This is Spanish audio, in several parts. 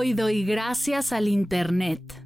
Hoy doy gracias al Internet.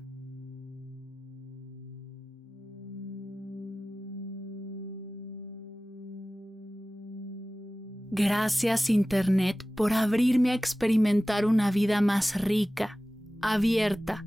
Gracias Internet por abrirme a experimentar una vida más rica, abierta,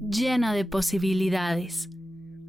llena de posibilidades,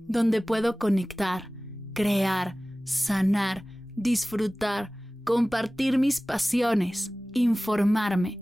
donde puedo conectar, crear, sanar, disfrutar, compartir mis pasiones, informarme,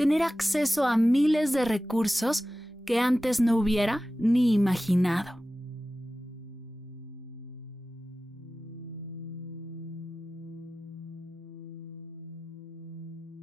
tener acceso a miles de recursos que antes no hubiera ni imaginado.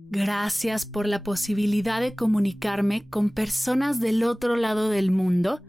Gracias por la posibilidad de comunicarme con personas del otro lado del mundo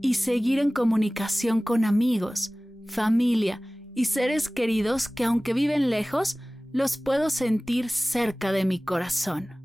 y seguir en comunicación con amigos, familia y seres queridos que aunque viven lejos, los puedo sentir cerca de mi corazón.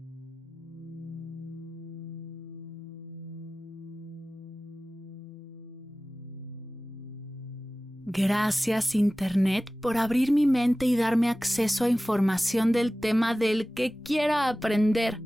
Gracias Internet por abrir mi mente y darme acceso a información del tema del que quiera aprender,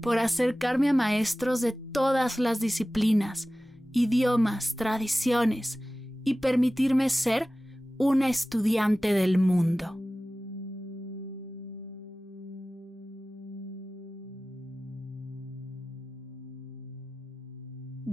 por acercarme a maestros de todas las disciplinas, idiomas, tradiciones y permitirme ser una estudiante del mundo.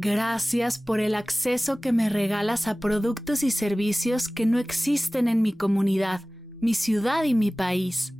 Gracias por el acceso que me regalas a productos y servicios que no existen en mi comunidad, mi ciudad y mi país.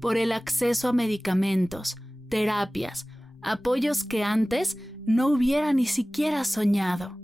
Por el acceso a medicamentos, terapias, apoyos que antes no hubiera ni siquiera soñado.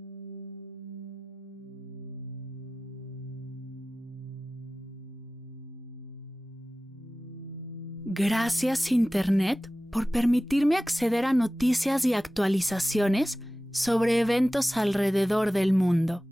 Gracias Internet por permitirme acceder a noticias y actualizaciones sobre eventos alrededor del mundo,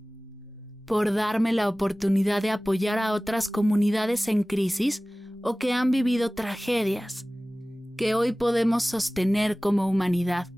por darme la oportunidad de apoyar a otras comunidades en crisis o que han vivido tragedias, que hoy podemos sostener como humanidad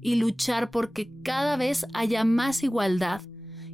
y luchar porque cada vez haya más igualdad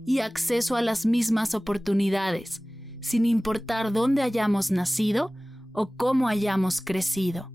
y acceso a las mismas oportunidades, sin importar dónde hayamos nacido o cómo hayamos crecido.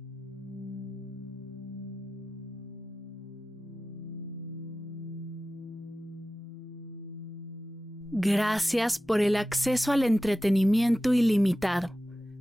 Gracias por el acceso al entretenimiento ilimitado,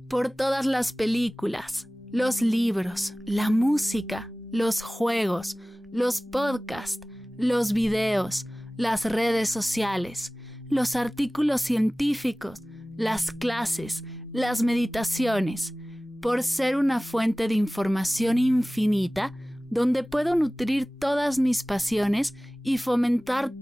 por todas las películas, los libros, la música, los juegos, los podcasts, los videos, las redes sociales, los artículos científicos, las clases, las meditaciones, por ser una fuente de información infinita donde puedo nutrir todas mis pasiones y fomentar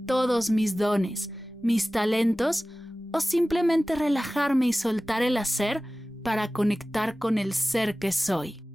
todos mis dones, mis talentos o simplemente relajarme y soltar el hacer para conectar con el ser que soy.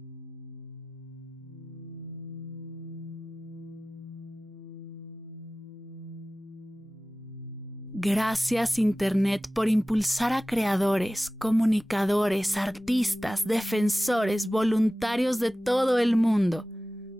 Gracias Internet por impulsar a creadores, comunicadores, artistas, defensores, voluntarios de todo el mundo,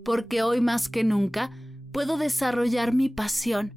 porque hoy más que nunca puedo desarrollar mi pasión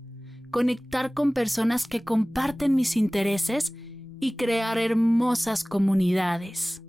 conectar con personas que comparten mis intereses y crear hermosas comunidades.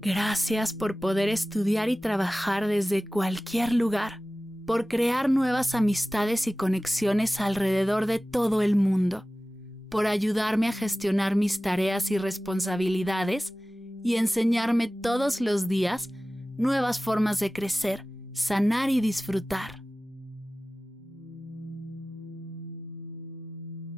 Gracias por poder estudiar y trabajar desde cualquier lugar, por crear nuevas amistades y conexiones alrededor de todo el mundo, por ayudarme a gestionar mis tareas y responsabilidades y enseñarme todos los días nuevas formas de crecer, sanar y disfrutar.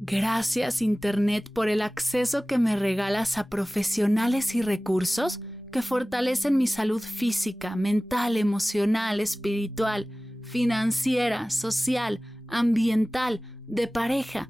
Gracias Internet por el acceso que me regalas a profesionales y recursos que fortalecen mi salud física, mental, emocional, espiritual, financiera, social, ambiental, de pareja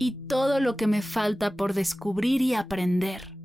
y todo lo que me falta por descubrir y aprender.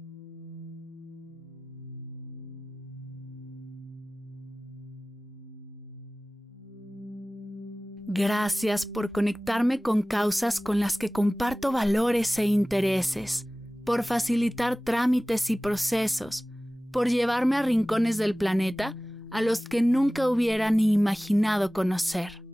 Gracias por conectarme con causas con las que comparto valores e intereses, por facilitar trámites y procesos, por llevarme a rincones del planeta a los que nunca hubiera ni imaginado conocer.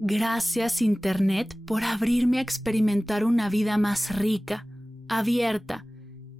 Gracias Internet por abrirme a experimentar una vida más rica, abierta,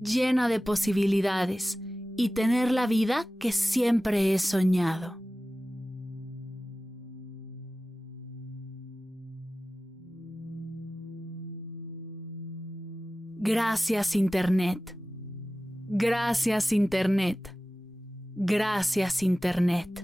llena de posibilidades y tener la vida que siempre he soñado. Gracias Internet. Gracias Internet. Gracias Internet.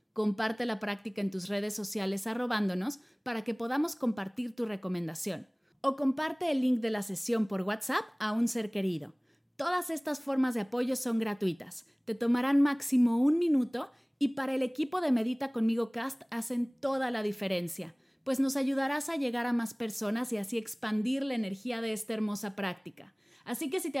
Comparte la práctica en tus redes sociales arrobándonos para que podamos compartir tu recomendación. O comparte el link de la sesión por WhatsApp a un ser querido. Todas estas formas de apoyo son gratuitas. Te tomarán máximo un minuto y para el equipo de Medita conmigo Cast hacen toda la diferencia, pues nos ayudarás a llegar a más personas y así expandir la energía de esta hermosa práctica. Así que si te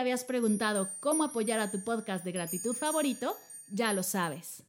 habías preguntado cómo apoyar a tu podcast de gratitud favorito, ya lo sabes.